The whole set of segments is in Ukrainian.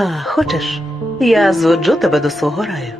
А хочеш, я зводжу тебе до свого раю.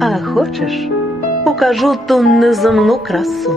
А хочеш, покажу ту неземну красу.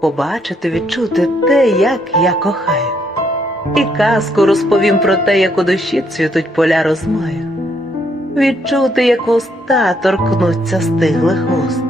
Побачити, відчути те, як я кохаю. І казку розповім про те, як у душі цвітуть поля розмаю. Відчути, як уста торкнуться стиглих вуст.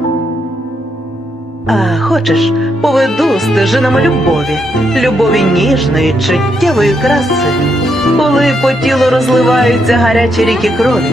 А хочеш, поведу стежинами любові, любові ніжної, чуттєвої краси, коли по тілу розливаються гарячі ріки крові,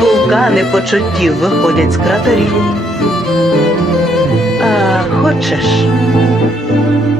вулкани почуттів виходять з кратерів. А хочеш,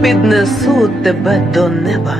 піднесу тебе до неба,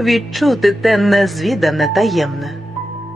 відчути те незвідане таємне,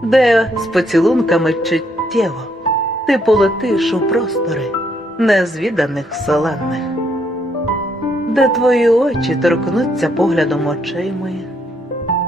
де з поцілунками чуттєво ти полетиш у простори незвіданих вселенних, де твої очі торкнуться поглядом очей моїх,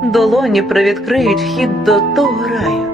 долоні привідкриють вхід до того раю,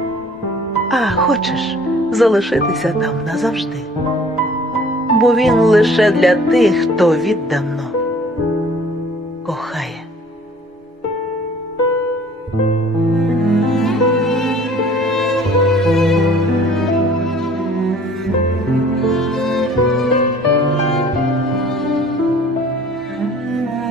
а хочеш залишитися там назавжди, бо він лише для тих, хто віддано